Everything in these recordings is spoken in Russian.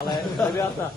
Ale, ребята,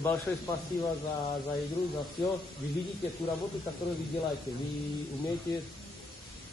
большое спасибо за, за игру, за все. Вы видите ту работу, которую вы делаете. Вы умеете,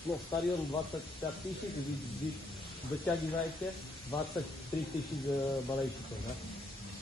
ну, стадион 25 тысяч, вы, вы вытягиваете 23 тысяч болельщиков,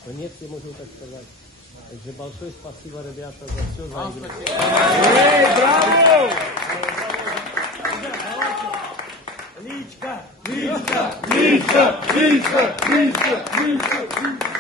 да? Нет, я могу так сказать. Takže большое спасибо, ребята, за все, за игру. Личка, личка, личка, личка, личка, личка.